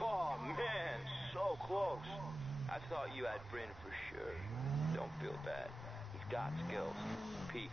Oh man, so close. I thought you had Bryn for sure. Don't feel bad. He's got skills. Peace.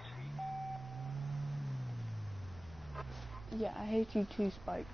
Yeah, I hate you too, Spike.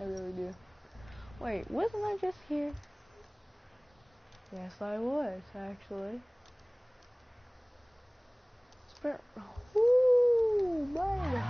I really do. Wait, wasn't I just here? Yes, I was, actually. Spirit. Woo! Buddy!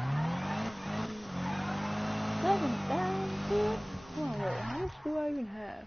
Seven thousand on, wait, how much do I even have?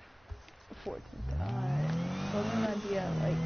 14. Alright. So then I'd be at like.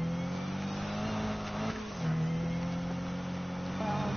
Um,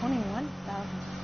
21,000.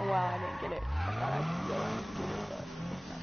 Oh wow, I didn't get it. I thought I could go and get it, but it's not.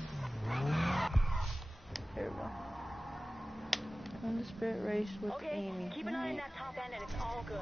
There we go. On the spirit race with Okay, Amy. keep an eye on that top end and it's all good.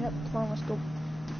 Yep, come on, let's go.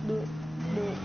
Do it. Do it.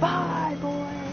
Bye, boy!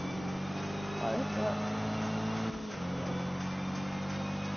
Oh, that's up.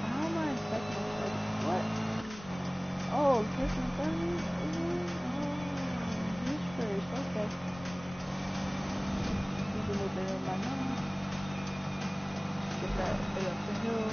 How am I second or? What? Oh, person? Mhm. Oh, first. Okay. He's a little bit of my mom. Get that up the hill.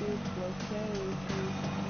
It's okay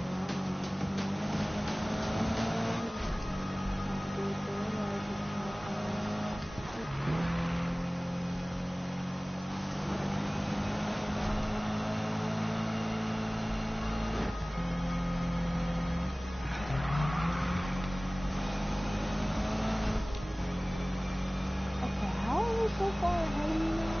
so far you now?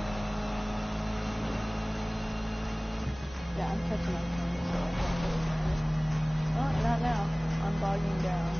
Yeah, I'm catching up Oh, not now. I'm bogging down.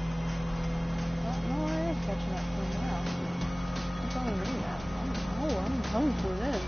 Oh, no, I am catching up to him now. It's only me now. Oh, I'm coming for them.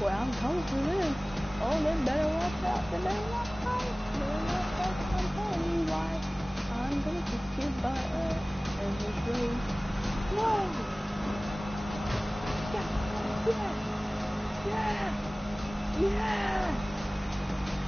Boy, I'm coming for them. Oh, they better watch out. They better watch out. They better watch out. I'm telling you why. I'm gonna kick your butt up uh, in this race. Whoa! Yeah! Yeah!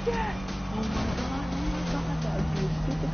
Yeah! Oh my god, oh my god, that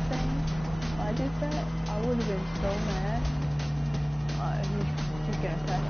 thing. I did that, I would have been so mad. Uh, he's, he's gonna pass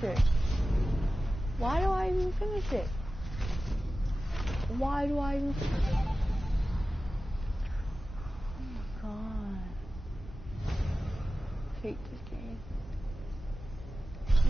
finish it? Why do I even finish it? Why do I even finish it? Oh my god. hate this game.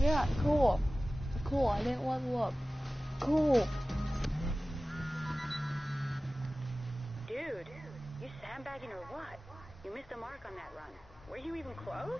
Yeah, cool. Cool, I didn't level up. Cool. Dude, you sandbagging or what? You missed the mark on that run. Were you even close?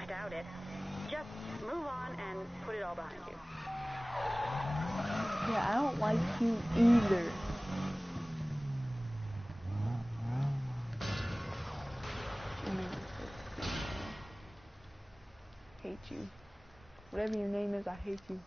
I doubt it. Just move on and put it all behind you. Yeah, I don't like you either. Hate you. Whatever your name is, I hate you.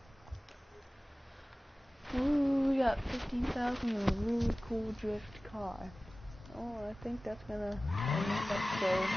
Ooh, we got 15,000 and a really cool drift car. Oh, I think that's gonna end this episode.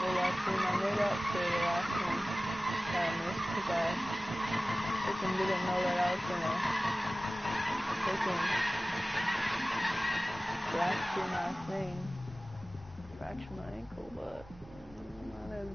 The last one, I made up for the last one um, that I missed because I freaking didn't know that I was gonna freaking fracture my thing. Fracture my ankle, but not as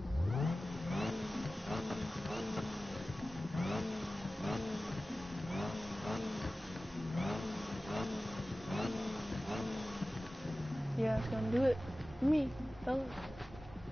that's gonna do it for me, fellas.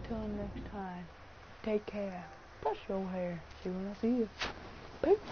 Till next time, take care. Brush your hair. See when I see you. Peace.